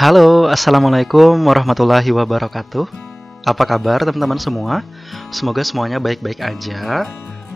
Halo, Assalamualaikum warahmatullahi wabarakatuh Apa kabar teman-teman semua? Semoga semuanya baik-baik aja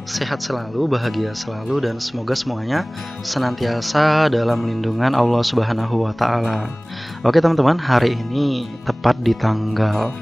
Sehat selalu, bahagia selalu Dan semoga semuanya senantiasa dalam lindungan Allah subhanahu wa ta'ala Oke teman-teman, hari ini tepat di tanggal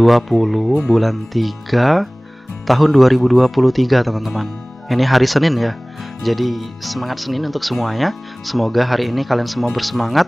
20 bulan 3 tahun 2023 teman-teman Ini hari Senin ya jadi semangat Senin untuk semuanya. Semoga hari ini kalian semua bersemangat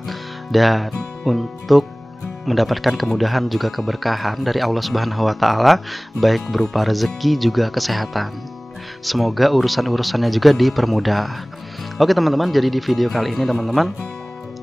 dan untuk mendapatkan kemudahan juga keberkahan dari Allah Subhanahu wa taala baik berupa rezeki juga kesehatan. Semoga urusan-urusannya juga dipermudah. Oke teman-teman, jadi di video kali ini teman-teman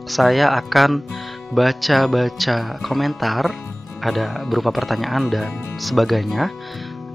saya akan baca-baca komentar ada berupa pertanyaan dan sebagainya.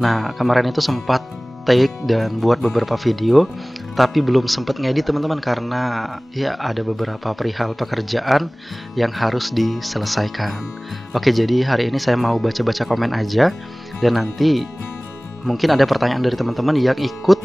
Nah, kemarin itu sempat take dan buat beberapa video tapi belum sempat ngedit teman-teman karena ya ada beberapa perihal pekerjaan yang harus diselesaikan. Oke, jadi hari ini saya mau baca-baca komen aja dan nanti mungkin ada pertanyaan dari teman-teman yang ikut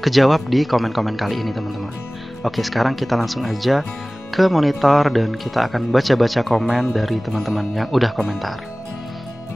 kejawab di komen-komen kali ini teman-teman. Oke, sekarang kita langsung aja ke monitor dan kita akan baca-baca komen dari teman-teman yang udah komentar.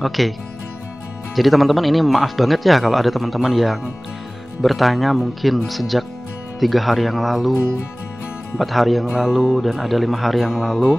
Oke. Jadi teman-teman ini maaf banget ya kalau ada teman-teman yang bertanya mungkin sejak tiga hari yang lalu, empat hari yang lalu, dan ada lima hari yang lalu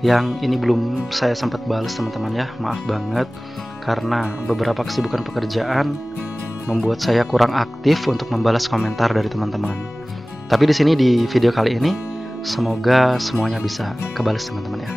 yang ini belum saya sempat balas teman-teman ya. Maaf banget karena beberapa kesibukan pekerjaan membuat saya kurang aktif untuk membalas komentar dari teman-teman. Tapi di sini di video kali ini semoga semuanya bisa kebalas teman-teman ya.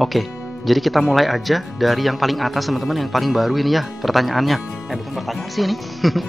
Oke jadi kita mulai aja dari yang paling atas teman-teman yang paling baru ini ya pertanyaannya. Eh bukan pertanyaan sih ini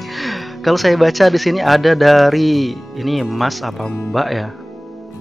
Kalau saya baca di sini ada dari ini Mas apa Mbak ya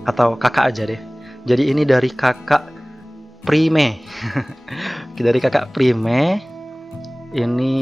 atau kakak aja deh. Jadi ini dari kakak Prime. dari kakak Prime ini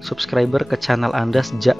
subscriber ke channel Anda sejak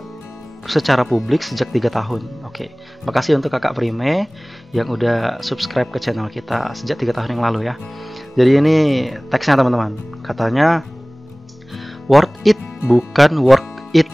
secara publik sejak tiga tahun. Oke, makasih untuk kakak Prime yang udah subscribe ke channel kita sejak tiga tahun yang lalu ya. Jadi ini teksnya teman-teman. Katanya worth it bukan work it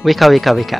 WK WK WK.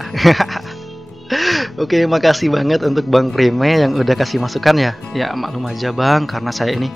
Oke, makasih banget untuk Bang Prime yang udah kasih masukan ya. Ya maklum aja Bang, karena saya ini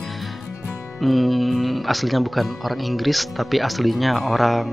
hmm, aslinya bukan orang Inggris, tapi aslinya orang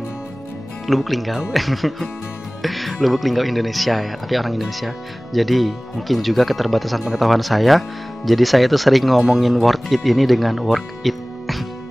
Lubuk Linggau. Lubuk Linggau Indonesia ya, tapi orang Indonesia. Jadi mungkin juga keterbatasan pengetahuan saya. Jadi saya itu sering ngomongin worth it ini dengan work it.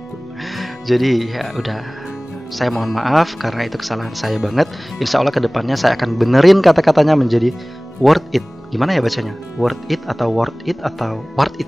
Jadi ya udah saya mohon maaf karena itu kesalahan saya banget. Insya Allah ke depannya saya akan benerin kata-katanya menjadi worth it. Gimana ya bacanya? Worth it atau worth it atau worth it?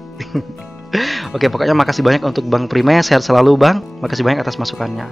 Oke, pokoknya makasih banyak untuk Bang Prime. Sehat selalu Bang. Makasih banyak atas masukannya.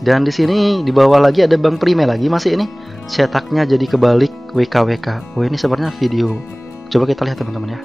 Dan di sini di bawah lagi ada Bang Prime lagi masih ini cetaknya jadi kebalik WKWK. Oh ini sebenarnya video. Coba kita lihat teman-teman ya.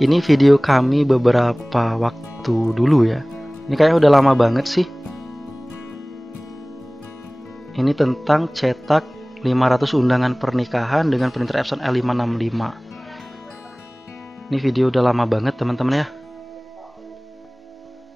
Ini video kami beberapa waktu dulu ya. Ini kayaknya udah lama banget sih ini tentang cetak 500 undangan pernikahan dengan printer Epson L565. Ini video udah lama banget teman-teman ya.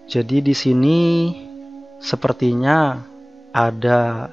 Jadi di sini sepertinya ada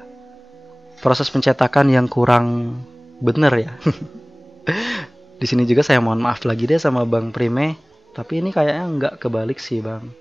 proses pencetakan yang kurang bener ya. di sini juga saya mohon maaf lagi deh sama Bang Prime, tapi ini kayaknya nggak kebalik sih Bang.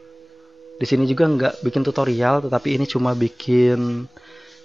Di sini juga nggak bikin tutorial, tetapi ini cuma bikin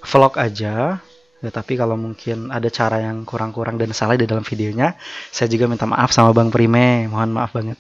vlog aja. Ya, tapi kalau mungkin ada cara yang kurang-kurang dan salah di dalam videonya saya juga minta maaf sama Bang Prime. Mohon maaf banget.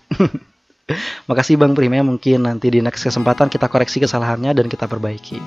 Makasih Bang Prime. Mungkin nanti di next kesempatan kita koreksi kesalahannya dan kita perbaiki.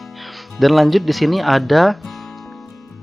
Dan lanjut di sini ada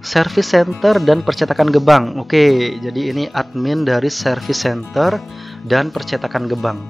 service center dan percetakan gebang. Oke jadi ini admin dari service center dan percetakan gebang.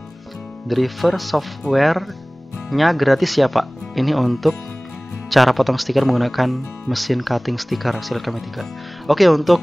Driver software-nya gratis ya Pak. Ini untuk cara potong stiker menggunakan mesin cutting stiker Silhouette Cameo 3 oke untuk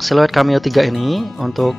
Silhouette Cameo 3 ini untuk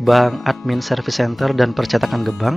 Bank Admin Service Center dan percetakan gebang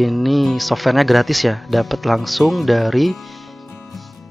ini softwarenya gratis ya. Dapat langsung dari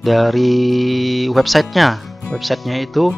dari websitenya. Websitenya itu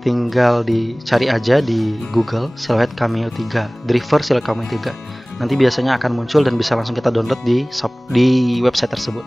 tinggal dicari aja di Google Silhouette Cameo 3 driver Silhouette Cameo 3 nanti biasanya akan muncul dan bisa langsung kita download di shop di website tersebut.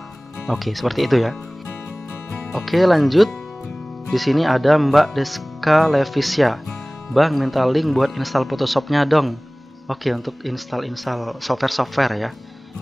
Oke seperti itu ya Oke, lanjut. Di sini ada Mbak Deska Levisya. Bang, minta link buat install Photoshopnya dong. Oke, untuk install-install software-software ya.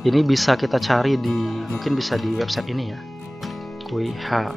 ini bisa kita cari di mungkin bisa di website ini ya kuiha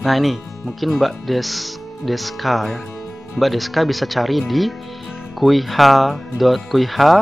nah ini mungkin Mbak Des Deska ya Mbak Deska bisa cari di kuiha.kuiha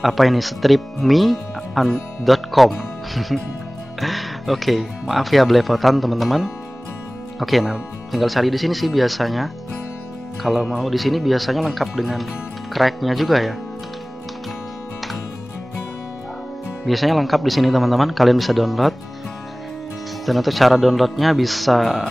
apa ini stripme.com Oke, okay, maaf ya belepotan teman-teman. Oke, okay, nah tinggal cari di sini sih biasanya. Kalau mau di sini biasanya lengkap dengan cracknya juga ya. Biasanya lengkap di sini teman-teman. Kalian bisa download. Dan untuk cara downloadnya bisa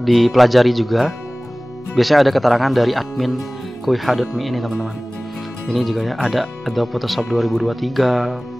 dipelajari juga. Biasanya ada keterangan dari admin kuiha.me ini teman-teman. Ini juga ya ada Adobe Photoshop 2023,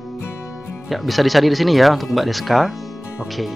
Ya, bisa dicari di sini ya untuk Mbak Deska. Oke.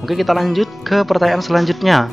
Mungkin kita lanjut ke pertanyaan selanjutnya.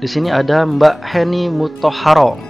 Di sini ada Mbak Heni Mutoharo.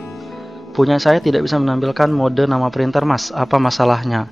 Punya saya tidak bisa menampilkan mode nama printer, Mas. Apa masalahnya?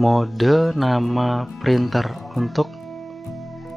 Mode nama printer untuk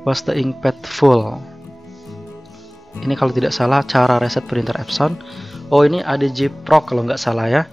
was the inkpad full. Ini kalau tidak salah cara reset printer Epson. Oh, ini ADJ Pro kalau nggak salah ya.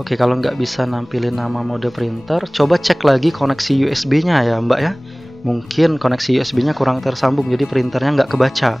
Oke, kalau nggak bisa nampilin nama mode printer, coba cek lagi koneksi USB-nya ya, Mbak ya. Mungkin koneksi USB-nya kurang tersambung, jadi printernya nggak kebaca.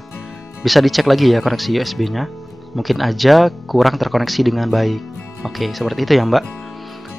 Bisa dicek lagi ya koneksi USB-nya. Mungkin aja kurang terkoneksi dengan baik. Oke, seperti itu ya, Mbak.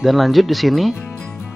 Dan lanjut di sini,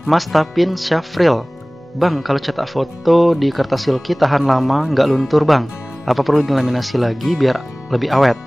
Mas Tapin Syafril. Bang, kalau cetak foto di kertas silky tahan lama, nggak luntur, Bang. Apa perlu dilaminasi lagi biar lebih awet?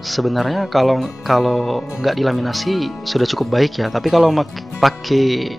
Sebenarnya kalau kalau nggak dilaminasi sudah cukup baik ya. Tapi kalau pakai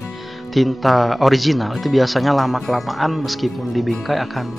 tinta original itu biasanya lama kelamaan meskipun dibingkai akan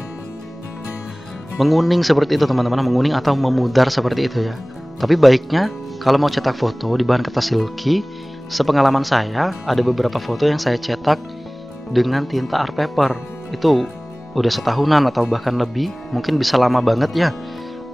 menguning seperti itu teman-teman menguning atau memudar seperti itu ya. Tapi baiknya kalau mau cetak foto di bahan kertas silky sepengalaman saya ada beberapa foto yang saya cetak dengan tinta art paper. Itu udah setahunan atau bahkan lebih mungkin bisa lama banget ya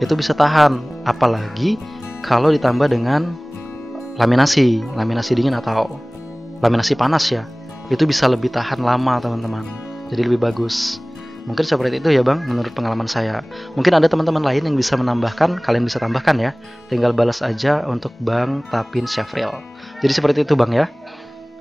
itu bisa tahan. Apalagi kalau ditambah dengan laminasi laminasi dingin atau laminasi panas ya. Itu bisa lebih tahan lama teman-teman. Jadi lebih bagus. Mungkin seperti itu ya bang menurut pengalaman saya. Mungkin ada teman-teman lain yang bisa menambahkan kalian bisa tambahkan ya. Tinggal balas aja untuk bang Tapin Syafril. Jadi seperti itu bang ya.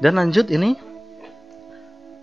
Dan lanjut ini.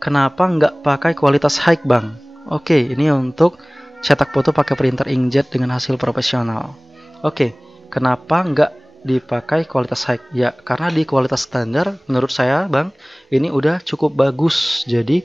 Kenapa nggak pakai kualitas high bang? Oke ini untuk cetak foto pakai printer inkjet dengan hasil profesional. Oke, kenapa nggak dipakai kualitas high? Ya, karena di kualitas standar menurut saya, Bang, ini udah cukup bagus. Jadi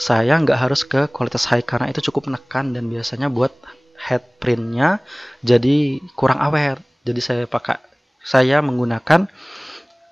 saya nggak harus ke kualitas high karena itu cukup menekan dan biasanya buat head printnya jadi kurang awet. Jadi saya pakai saya menggunakan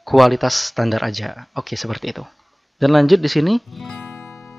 kualitas standar aja. Oke, seperti itu. Dan lanjut di sini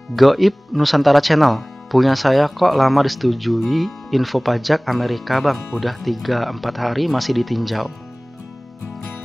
Goib Nusantara Channel Punya saya kok lama disetujui info pajak Amerika bang. Udah 3-4 hari masih ditinjau.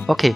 Oke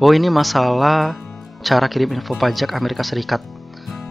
Oh ini masalah cara kirim info pajak Amerika Serikat.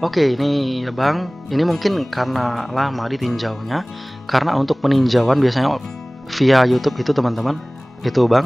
Oke ini ya bang. Ini mungkin karena lama ditinjaunya Karena untuk peninjauan biasanya via YouTube itu teman-teman. Itu bang.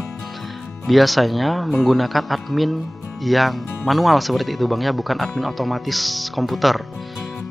Biasanya menggunakan admin yang manual seperti itu bang ya. Bukan admin otomatis komputer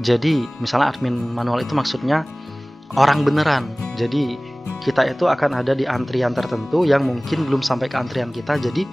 jadi misalnya admin manual itu maksudnya orang beneran. Jadi kita itu akan ada di antrian tertentu yang mungkin belum sampai ke antrian kita. Jadi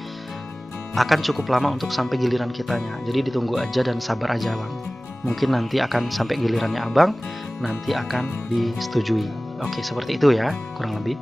akan cukup lama untuk sampai giliran kitanya. Jadi ditunggu aja dan sabar aja bang. Mungkin nanti akan sampai gilirannya abang, nanti akan disetujui. Oke seperti itu ya kurang lebih.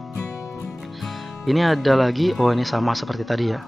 Ini ada lagi, oh ini sama seperti tadi ya.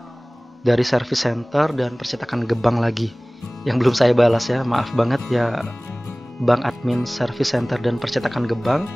Dari service center dan percetakan gebang lagi. Yang belum saya balas ya, maaf banget ya bank admin service center dan percetakan gebang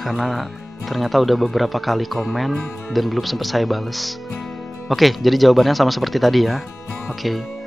karena ternyata udah beberapa kali komen dan belum sempat saya bales. Oke, jadi jawabannya sama seperti tadi ya. Oke.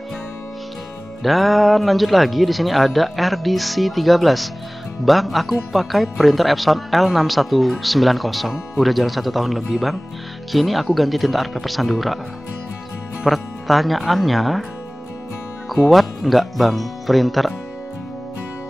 Dan lanjut lagi di sini ada RDC 13. Bang, aku pakai printer Epson L6190, udah jalan satu tahun lebih bang. Kini aku ganti tinta art paper Sandura. Pertanyaannya, kuat nggak bang printer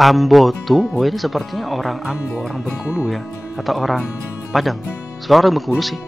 Ambo tuh, oh ini sepertinya orang Ambo, orang Bengkulu ya, atau orang Padang. Sekarang orang Bengkulu sih.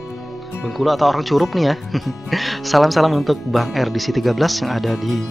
Bengkulu atau orang Curup nih ya. Salam-salam untuk Bang RDC 13 yang ada di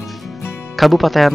Kabupaten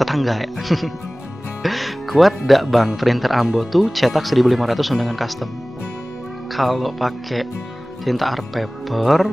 tetangga ya. Kuat dak Bang printer Ambo tuh cetak 1500 undangan custom. Kalau pakai tinta art paper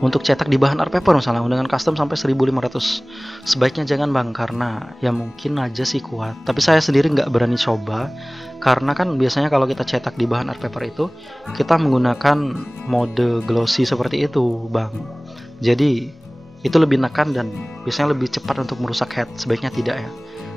untuk cetak di bahan art paper misalnya dengan custom sampai 1500 sebaiknya jangan bang karena ya mungkin aja sih kuat. Tapi saya sendiri nggak berani coba karena kan biasanya kalau kita cetak di bahan art paper itu kita menggunakan mode glossy seperti itu bang. Jadi itu lebih nekan dan biasanya lebih cepat untuk merusak head sebaiknya tidak ya.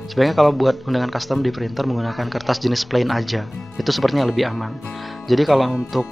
Sebaiknya kalau buat undangan custom di printer menggunakan kertas jenis plain aja itu sepertinya lebih aman. Jadi kalau untuk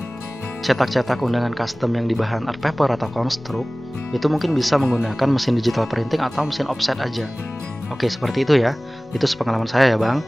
cetak-cetak undangan custom yang di bahan art paper atau construct itu mungkin bisa menggunakan mesin digital printing atau mesin offset aja. Oke seperti itu ya. Itu sepengalaman saya ya bang.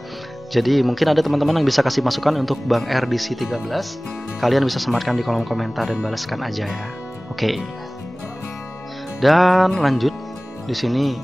Jadi mungkin ada teman-teman yang bisa kasih masukan untuk Bang RDC 13 kalian bisa sematkan di kolom komentar dan balaskan aja ya. Oke. Dan lanjut di sini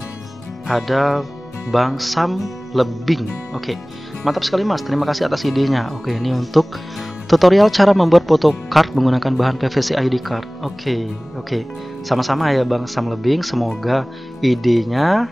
ada Bang Sam Lebing. Oke. Mantap sekali mas. Terima kasih atas idenya. Oke ini untuk Tutorial cara membuat foto card menggunakan bahan PVC ID card. Oke, okay, oke. Okay. Sama-sama ya Bang Sam Lebing. Semoga idenya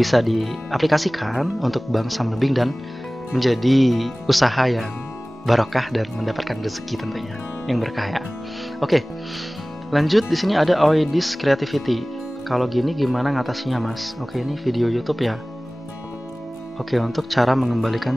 bisa diaplikasikan untuk Bang Sam Lebing dan menjadi usaha yang barokah dan mendapatkan rezeki tentunya yang berkah ya. Oke. Okay. Lanjut di sini ada Oedis Creativity. Kalau gini gimana ngatasinya, Mas? Oke, ini video YouTube ya. Oke, untuk cara mengembalikan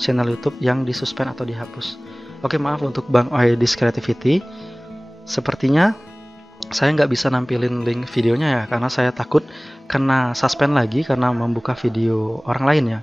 channel YouTube yang disuspend atau dihapus. Oke maaf untuk Bang Oedis Creativity Sepertinya saya nggak bisa nampilin link videonya ya Karena saya takut kena suspend lagi karena membuka video orang lain ya.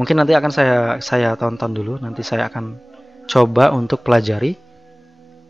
Mungkin nanti akan saya saya tonton dulu Nanti saya akan coba untuk pelajari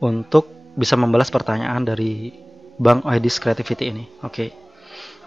Untuk bisa membalas pertanyaan dari Bang Oedis Creativity ini. Oke.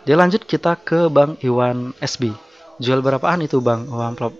Dia lanjut kita ke Bang Iwan SB Jual berapaan itu Bang? Oh amplop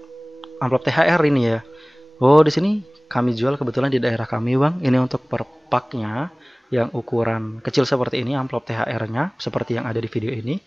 amplop THR ini ya. Oh di sini kami jual kebetulan di daerah kami bang. Ini untuk per paknya yang ukuran kecil seperti ini amplop THR-nya seperti yang ada di video ini.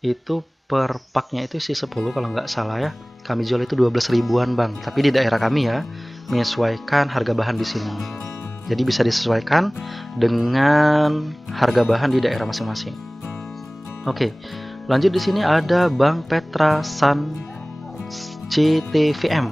Itu per paknya itu sih 10 kalau nggak salah ya. Kami jual itu 12 ribuan bang. Tapi di daerah kami ya menyesuaikan harga bahan di sini. Jadi bisa disesuaikan dengan harga bahan di daerah masing-masing. Oke lanjut di sini ada Bang Petra San CTVM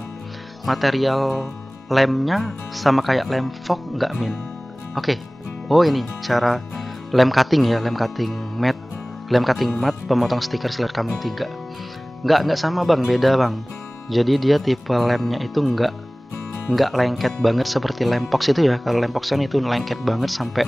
material lemnya sama kayak lem fog nggak min? Oke. Okay. oh ini cara lem cutting ya lem cutting mat lem cutting mat pemotong stiker silat kamu tiga. Nggak nggak sama bang. Beda bang. Jadi dia tipe lemnya itu nggak nggak lengket banget seperti lem box itu ya. Kalau lem box itu lengket banget sampai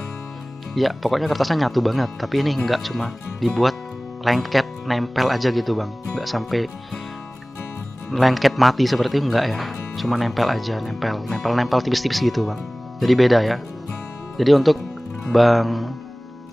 ya pokoknya kertasnya nyatu banget. Tapi ini nggak cuma dibuat lengket nempel aja gitu bang. Nggak sampai lengket mati seperti itu enggak ya? Cuma nempel aja nempel nempel nempel tipis-tipis gitu bang. Jadi beda ya. Jadi untuk bang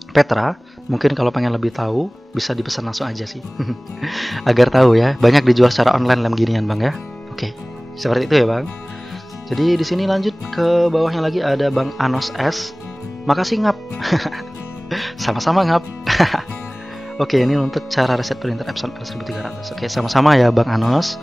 Petra mungkin kalau pengen lebih tahu bisa dipesan langsung aja sih. Agar tahu ya banyak dijual secara online lem ginian bang ya. Oke seperti itu ya bang. Jadi di sini lanjut ke bawahnya lagi ada bang Anos S. Makasih ngap. Sama-sama ngap Oke, ini untuk cara reset printer Epson L1300. Oke, sama-sama ya Bang Anos.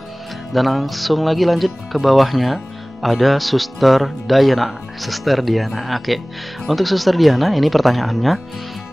Dan langsung lagi lanjut ke bawahnya ada Suster Diana. Suster Diana. Oke. Untuk Suster Diana ini pertanyaannya,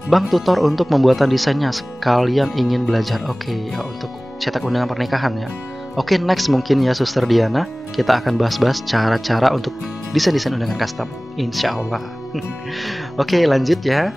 Bang tutor untuk pembuatan desainnya sekalian ingin belajar. Oke, ya untuk cetak undangan pernikahan ya. Oke, next mungkin ya Suster Diana, kita akan bahas-bahas cara-cara untuk desain-desain undangan custom. Insya Allah. Oke, lanjut ya.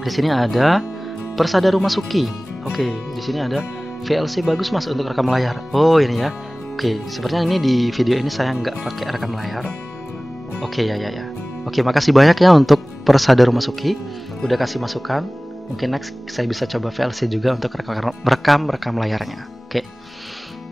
Di sini ada Persada Rumah Suki. Oke, di sini ada VLC bagus mas untuk rekam layar. Oh ini ya. Oke, sepertinya ini di video ini saya nggak pakai rekam layar. Oke ya ya ya. Oke, makasih banyak ya untuk Persada Rumah Suki. Udah kasih masukan. Mungkin next saya bisa coba VLC juga untuk rekam rekam, rekam layarnya. Oke.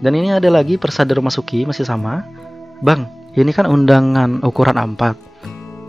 Dan ini ada lagi Persada Rumah Suki masih sama. Bang, ini kan undangan ukuran A4.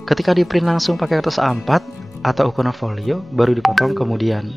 Ketika di print langsung pakai kertas A4, atau ukuran folio baru dipotong kemudian.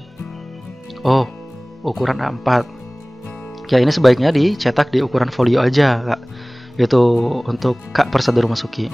Oh ukuran A4 ya ini sebaiknya dicetak di ukuran folio aja kak. Itu untuk kak Persada Masuki.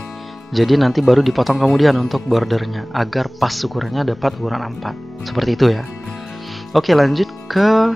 Jadi nanti baru dipotong kemudian untuk bordernya agar pas ukurannya dapat ukuran A4 seperti itu ya. Oke lanjut ke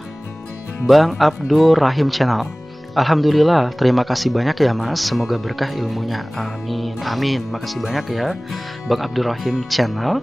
Bang Abdul Rahim Channel Alhamdulillah, terima kasih banyak ya Mas. Semoga berkah ilmunya. Amin. Amin. Makasih banyak ya Bang Abdurrahim Channel.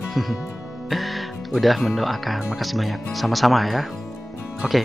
Udah mendoakan. Makasih banyak. Sama-sama ya. Oke.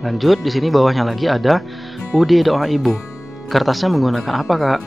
Lanjut di sini bawahnya lagi ada UD doa ibu. Kertasnya menggunakan apa, Kak?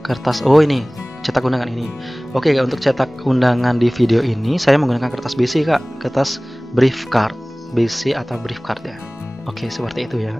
Kertas oh ini. cetak undangan ini. Oke, untuk cetak undangan di video ini saya menggunakan kertas BC kak, kertas brief card, BC atau brief card ya. Oke, seperti itu ya.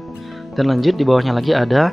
Dan lanjut di bawahnya lagi ada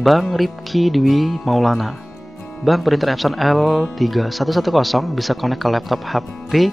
Bang Ripki Dwi Maulana. Bang printer Epson L3110 bisa connect ke laptop HP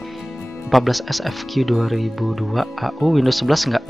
14 SFQ 2002 AU Windows 11 enggak?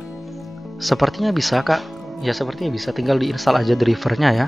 Sepertinya bisa kak. Ya sepertinya bisa tinggal diinstal aja drivernya ya.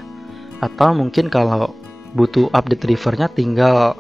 Atau mungkin kalau butuh update drivernya tinggal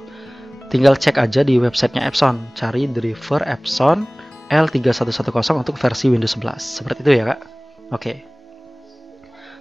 tinggal cek aja di websitenya Epson. Cari driver Epson L3110 untuk versi Windows 11. Seperti itu ya kak. Oke.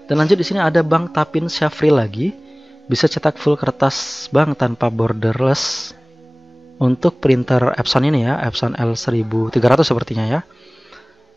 Dan lanjut di sini ada Bang Tapin Syafri lagi. Bisa cetak full kertas Bang tanpa borderless untuk printer Epson ini ya, Epson L1300 sepertinya ya.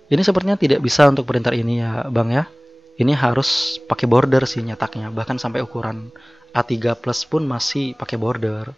Ini sepertinya tidak bisa untuk printer ini ya, Bang ya. Ini harus pakai border sih nyetaknya, bahkan sampai ukuran A3 Plus pun masih pakai border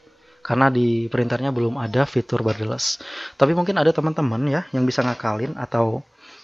karena di printernya belum ada fitur borderless. Tapi mungkin ada teman-teman ya yang bisa ngakalin atau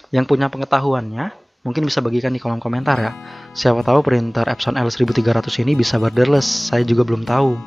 yang punya pengetahuannya, mungkin bisa bagikan di kolom komentar ya. Siapa tahu printer Epson L1300 ini bisa borderless, saya juga belum tahu.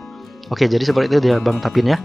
Oke, jadi seperti itu dia Bang Tapin ya.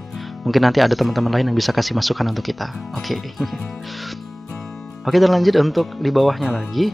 Mungkin nanti ada teman-teman lain yang bisa kasih masukan untuk kita. Oke. Oke, dan lanjut untuk di bawahnya lagi.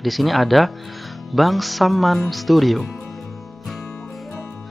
Di sini ada Bang Saman Studio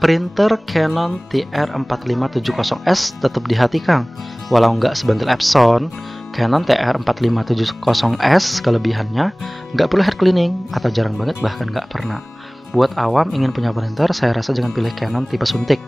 printer Canon TR4570S tetap di hati Kang. Walau nggak sebandel Epson, Canon TR4570S kelebihannya nggak perlu head cleaning atau jarang banget bahkan nggak pernah. Buat awam ingin punya printer, saya rasa jangan pilih Canon tipe suntik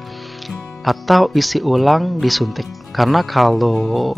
atau isi ulang disuntik. Karena kalau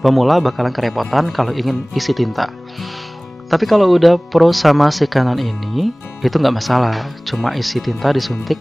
pemula bakalan kerepotan kalau ingin isi tinta. Tapi kalau udah pro sama si Canon ini, itu nggak masalah. Cuma isi tinta disuntik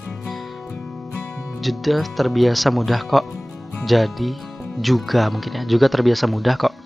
jeda terbiasa mudah kok jadi juga mungkin ya juga terbiasa mudah kok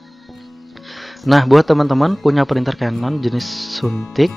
nah buat teman-teman punya printer Canon jenis suntik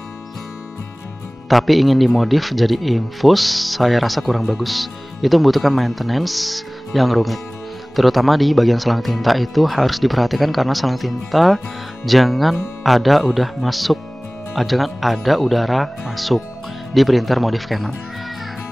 tapi ingin dimodif jadi infus saya rasa kurang bagus itu membutuhkan maintenance yang rumit terutama di bagian selang tinta itu harus diperhatikan karena selang tinta jangan ada udah masuk ah, jangan ada udara masuk di printer modif Canon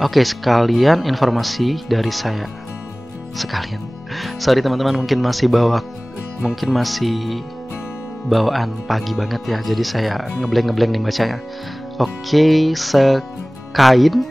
Oke, sekalian informasi dari saya. Sekalian. Sorry teman-teman, mungkin masih bawa mungkin masih bawaan pagi banget ya. Jadi saya ngebleng-ngebleng nih bacanya. Oke, sekain.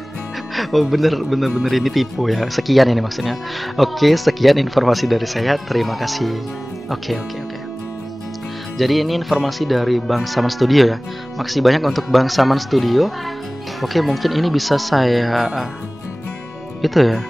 oh bener bener bener ini tipu ya. Sekian ini maksudnya. Oke, sekian informasi dari saya. Terima kasih. Oke, oke, oke. Jadi ini informasi dari Bang Saman Studio ya. Makasih banyak untuk Bang Saman Studio Oke, mungkin ini bisa saya itu ya.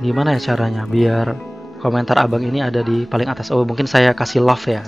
Gimana ya caranya biar komentar abang ini ada di paling atas? Oh, mungkin saya kasih love ya.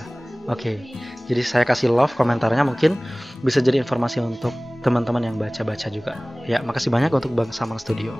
Oke. Jadi saya kasih love komentarnya mungkin bisa jadi informasi untuk teman-teman yang baca-baca juga. Ya, makasih banyak untuk Bang Samang Studio.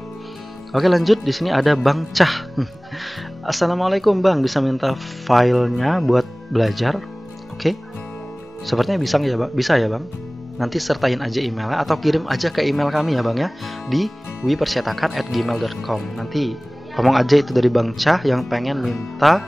Oke, lanjut di sini ada Bang Cah. Assalamualaikum Bang, bisa minta filenya buat belajar? Oke. Sepertinya bisa ya, Bang? Bisa ya, Bang? nanti sertain aja emailnya atau kirim aja ke email kami ya bang ya di wipercetakan@gmail.com nanti ngomong aja itu dari bang Cah yang pengen minta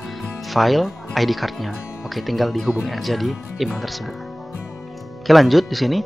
file ID cardnya. Oke tinggal dihubungi aja di email tersebut. Oke lanjut di sini.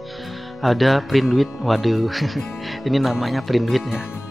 Ada print duit waduh ini namanya print duitnya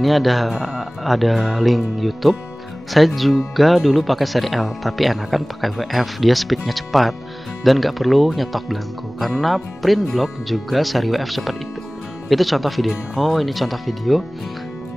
ini ada ada link YouTube. Saya juga dulu pakai seri L tapi enakan pakai WF dia speednya cepat dan nggak perlu nyetok belangko karena print block juga seri WF cepat itu. Itu contoh videonya. Oh ini contoh video.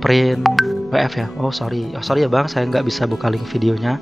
Print WF ya? Oh sorry. Oh sorry ya bang. Saya nggak bisa buka link videonya.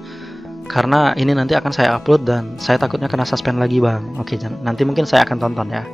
Karena ini nanti akan saya upload dan saya takutnya kena suspend lagi bang. Oke nanti mungkin saya akan tonton ya.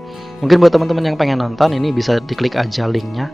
Mungkin buat teman-teman yang pengen nonton ini bisa diklik aja linknya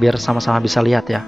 biar sama-sama bisa lihat ya.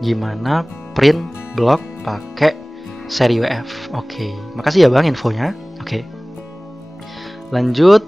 Gimana print block pakai seri WF oke. Makasih ya bang infonya. Oke. Lanjut.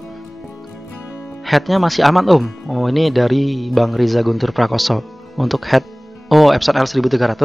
Headnya masih aman om. Oh ini dari Bang Riza Guntur Prakoso. Untuk head. Oh Epson L1300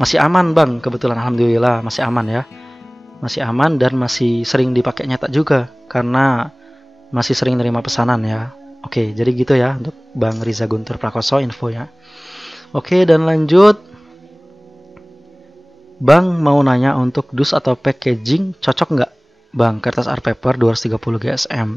masih aman bang. Kebetulan alhamdulillah masih aman ya. Masih aman dan masih sering dipakai nyetak juga karena masih sering nerima pesanan ya. Oke jadi gitu ya untuk Bang Riza Guntur Prakoso info ya. Oke dan lanjut Bang mau nanya untuk dus atau packaging cocok nggak Bang, kertas art paper 230 GSM.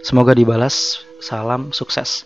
Semoga dibalas. Salam sukses.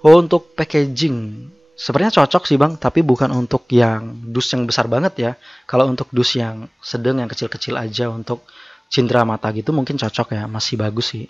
Oh, untuk packaging sebenarnya cocok sih bang, tapi bukan untuk yang dus yang besar banget ya. Kalau untuk dus yang sedang, yang kecil-kecil aja untuk cindera mata gitu mungkin cocok ya, masih bagus sih.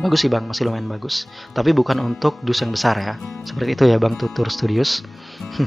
Bagus sih bang, masih lumayan bagus. Tapi bukan untuk dus yang besar ya. Seperti itu ya bang Tutur Studios.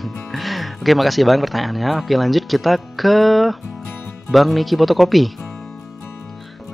Oke, makasih bang pertanyaannya. Oke lanjut kita ke Bang Niki Fotokopi.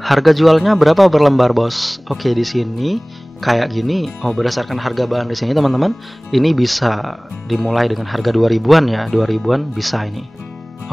Harga jualnya berapa berlembar bos? Oke di sini kayak gini. Oh berdasarkan harga bahan di sini teman-teman, ini bisa dimulai dengan harga 2000-an ya, 2000-an bisa ini.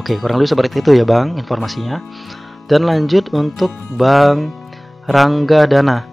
Oke kurang lebih seperti itu ya bang informasinya. Dan lanjut untuk Bang Rangga Dana.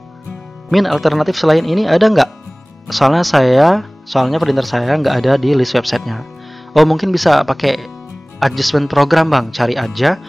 Min alternatif selain ini ada nggak? Soalnya saya, soalnya printer saya nggak ada di list websitenya. Oh mungkin bisa pakai adjustment program bang, cari aja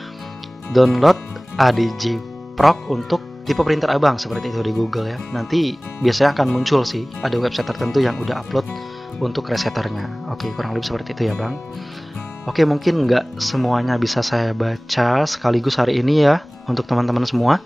download ADG proc untuk tipe printer abang seperti itu di Google ya. Nanti biasanya akan muncul sih ada website tertentu yang udah upload untuk resetternya. Oke, kurang lebih seperti itu ya bang. Oke, mungkin nggak semuanya bisa saya baca sekaligus hari ini ya untuk teman-teman semua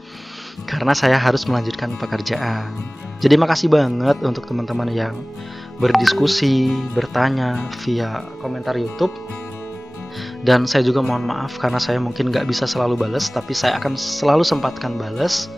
karena saya harus melanjutkan pekerjaan. Jadi makasih banget untuk teman-teman yang berdiskusi, bertanya via komentar YouTube dan saya juga mohon maaf karena saya mungkin nggak bisa selalu balas tapi saya akan selalu sempatkan balas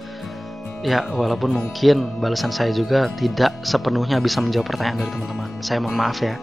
ya walaupun mungkin balasan saya juga tidak sepenuhnya bisa menjawab pertanyaan dari teman-teman. Saya mohon maaf ya.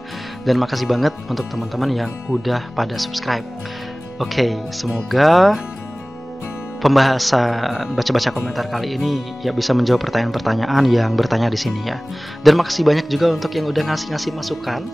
Dan makasih banget untuk teman-teman yang udah pada subscribe. Oke okay, semoga pembahasan baca-baca komentar kali ini ya bisa menjawab pertanyaan-pertanyaan yang bertanya di sini ya. Dan makasih banyak juga untuk yang udah ngasih-ngasih masukan.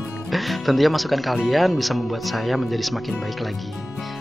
Tentunya masukan kalian bisa membuat saya menjadi semakin baik lagi.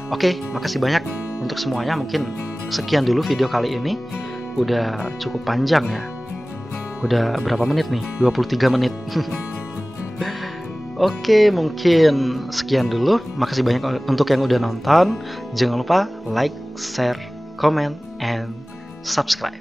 Oke, makasih banyak untuk semuanya. Mungkin sekian dulu video kali ini. Udah cukup panjang ya. Udah berapa menit nih? 23 menit. Oke, mungkin sekian dulu. Makasih banyak untuk yang udah nonton. Jangan lupa like, share, comment, and subscribe.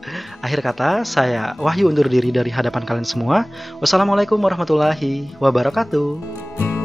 Akhir kata, saya Wahyu undur diri dari hadapan kalian semua. Wassalamualaikum warahmatullahi wabarakatuh.